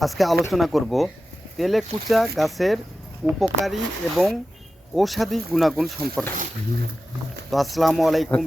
আজকে আলোচনা করব তেলেকুচা গাছের উপকারী এবং ঔষধি গুণাগুণ সম্পর্কে। তো আসসালামু আলাইকুম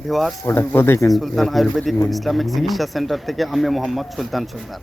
কেন- সুলতান আয়ুর্বেদিক ও ইসলামিক চিকিৎসা সেন্টার থেকে আমি মোহাম্মদ সুলতান সুলতান।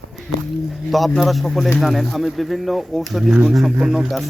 তো আপনারা সকলেই জানেন আমি বিভিন্ন ঔষধি গুণসম্পন্ন গাছ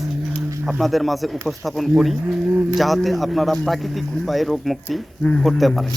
আপনাদের মাঝে উপস্থাপন করি যাতে আপনারা প্রাকৃতিক উপায়ে রোগ মুক্তি করতে পারেন।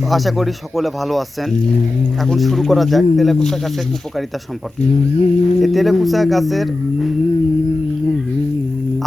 তো আশা করি সকলে ভালো আছেন। এখন শুরু করা যাক তেলেকুচা গাছের উপকারিতা সম্পর্কে। এই তেলেকুচা গাছের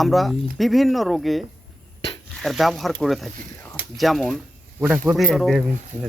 আমরা বিভিন্ন রোগে এর ব্যবহার করে থাকি। যেমন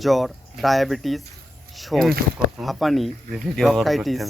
জ্বর ডায়াবেটিস শোধ হাঁপানি ব্রঙ্কাইটিস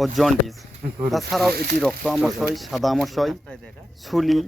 ও জন্ডিস। তাছাড়াও এটি রক্ত আমশয় সাদা আমশয় ছুলি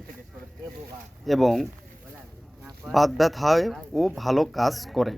এবং বাত ব্যথায় ও ভালো কাজ করে।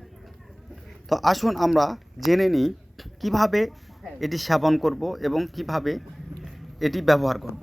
তো আসুন আমরা জেনে নিই কীভাবে এটি সেবন করব এবং কীভাবে এটি ব্যবহার করব।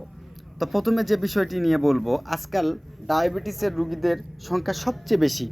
তো প্রথমে যে বিষয়টি নিয়ে বলব, আজকাল ডায়াবেটিসের রুগীদের সংখ্যা সবচেয়ে বেশি।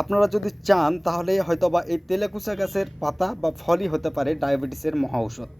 আপনারা যদি চান তাহলে হয়তো বা এই তেলেকুচা গাছের পাতা বা ফলই হতে পারে ডায়াবেটিসের মহা ঔষধ।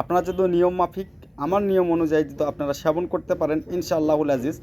আপনারা যদি নিয়ম মাফিক আমার নিয়ম অনুযায়ী যদি আপনারা সেবন করতে পারেন ইনশাআল্লাহুল আজিজ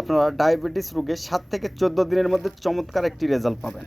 আপনারা ডায়াবেটিস রোগে সাত থেকে চোদ্দ দিনের মধ্যে চমৎকার একটি রেজাল্ট পাবেন।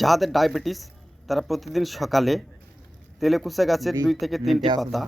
যাদের ডায়াবেটিস তারা প্রতিদিন সকালে তেলেকুচা গাছের দুই থেকে তিনটি পাতা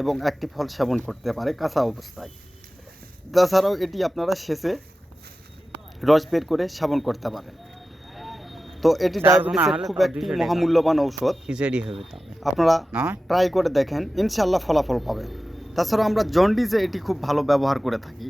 এবং একটি ফল সেবন করতে পারে কাঁচা অবস্থায়। তাছাড়াও এটি আপনারা শেষে রস বের করে সেবন করতে পারেন। তো এটি ডায়াবেটিসের খুব একটি মহামূল্যবান ঔষধ। খিচুড়ি হবে তবে আপনারা ট্রাই করে দেখেন ইনশাল্লাহ ফলাফল পাবেন তাছাড়াও আমরা জন্ডিসে এটি খুব ভালো ব্যবহার করে থাকি।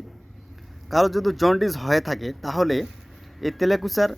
কারও যদি জন্ডিস হয়ে থাকে তাহলে এই তেলেকুচার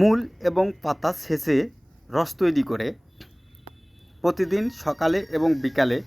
মূল এবং পাতা শেষে রস তৈরি করে প্রতিদিন সকালে এবং বিকালে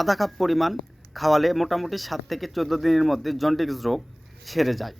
আধা কাপ পরিমাণ খাওয়ালে মোটামুটি সাত থেকে চোদ্দ দিনের মধ্যে জন্ডিস রোগ সেরে যায়।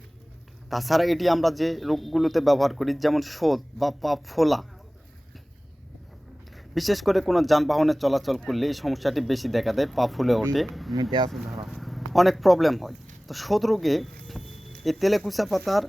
তাছাড়া এটি আমরা যে রোগগুলোতে ব্যবহার করি যেমন শোধ বা পা ফোলা বিশেষ করে কোনো যানবাহনে চলাচল করলে এই সমস্যাটি বেশি দেখা দেয় পা ফুলে ওঠে। অনেক প্রবলেম হয়। তো শোধ রোগে এই তেলেকুচা পাতার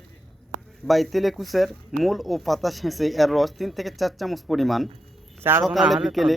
বা এই তেলেকুচের মূল ও পাতা সেঁচে এর রস তিন থেকে চার চামচ পরিমাণ সকালে বিকেলে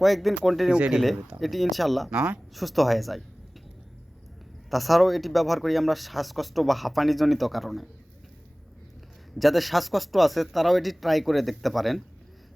কয়েকদিন কন্টিনিউ খেলে এটি ইনশাল্লাহ সুস্থ হয়ে যায়। তাছাড়াও এটি ব্যবহার করি আমরা শ্বাসকষ্ট বা হাঁপানিজনিত কারণে। যাদের শ্বাসকষ্ট আছে, তারাও এটি ট্রাই করে দেখতে পারেন।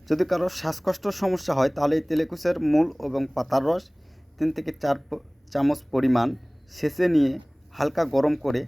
যদি কারও শ্বাসকষ্টর সমস্যা হয়, তাহলে এই তেলেকুচের মূল এবং পাতার রস, তিন থেকে চার চামচ পরিমাণ সেচে নিয়ে হালকা গরম করে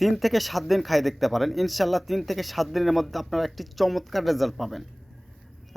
তিন থেকে সাত দিন খাই দেখতে পারেন। ইনশাল্লাহ তিন থেকে সাত দিনের মধ্যে আপনারা একটি চমৎকার রেজাল্ট পাবেন।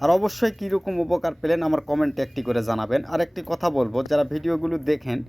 আর অবশ্যই কীরকম উপকার পেলেন, আমার কমেন্টে একটি করে জানাবেন। আর একটি কথা বলব, যারা ভিডিওগুলো দেখেন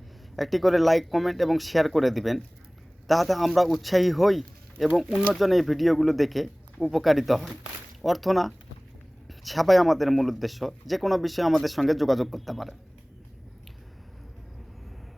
একটি করে লাইক কমেন্ট এবং শেয়ার করে দিবেন। তাহাতে আমরা উৎসাহী হই এবং অন্যজন এই ভিডিওগুলো দেখে উপকারিত হয় অর্থ না আমাদের মূল উদ্দেশ্য, যে কোনো বিষয়ে আমাদের সঙ্গে যোগাযোগ করতে পারে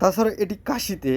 তাছাড়া এটি কাশিতে,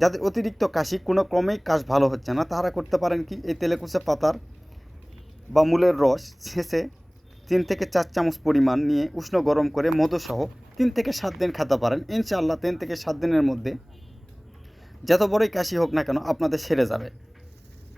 যাদের অতিরিক্ত কাশি, কোনো ক্রমেই কাশ ভালো হচ্ছে না। তারা করতে পারেন কি, এই তেলেকুচা পাতার বা মূলের রস ছেঁচে তিন থেকে চার চামচ পরিমাণ নিয়ে উষ্ণ গরম করে মধুসহ তিন থেকে সাত দিন খেতে পারেন। ইনশাআল্লাহ তিন থেকে সাত দিনের মধ্যে যত বড়ই কাশি হোক না কেন আপনাদের সেরে যাবে।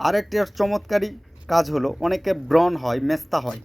আরেকটি আর চমৎকারী কাজ হলো, অনেকে ব্রণ হয়, মেস্তা হয়।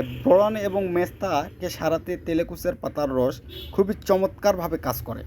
এ ব্রণ এবং মেস্তাকে সারাতে তেলেকুচের পাতার রস খুবই চমৎকারভাবে কাজ করে।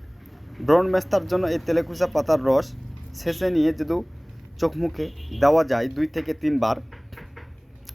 ব্রণ মেস্তার জন্য এই তেলেকুচা পাতার রস শেষে নিয়ে যদি চোখ মুখে দেওয়া যায় দুই থেকে তিনবার,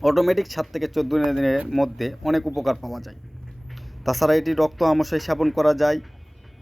অটোমেটিক সাত থেকে চোদ্দ দিনের মধ্যে অনেক উপকার পাওয়া যায়। তাছাড়া এটি রক্ত আমশায় সেবন করা যায়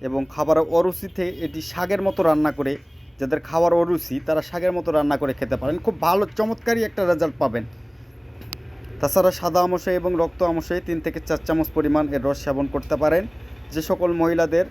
এবং খাবারের অরুচিতে এটি শাগের মতো রান্না করে, যাদের খাওয়ার অরুচি তারা শাগের মতো রান্না করে খেতে পারেন। খুব ভালো, চমৎকারই একটা রেজাল্ট পাবেন। তাছাড়া সাদা আমশায় এবং রক্ত আমশায় তিন থেকে চার চামচ পরিমাণ এর রস সেবন করতে পারেন। যে সকল মহিলাদের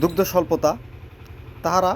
দুগ্ধ স্বল্পতা, তাহারা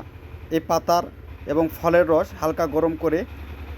এই পাতার এবং ফলের রস হালকা গরম করে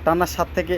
টানা সাত থেকে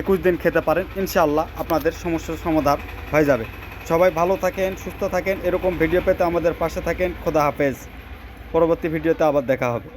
একুশ দিন খেতে পারেন। ইনশাআল্লাহ আপনাদের সমস্যার সমাধান হয়ে যাবে। সবাই ভালো থাকেন, সুস্থ থাকেন, এরকম ভিডিও পেতে আমাদের পাশে থাকেন। খোদা হাফেজ। পরবর্তী ভিডিওতে আবার দেখা হবে।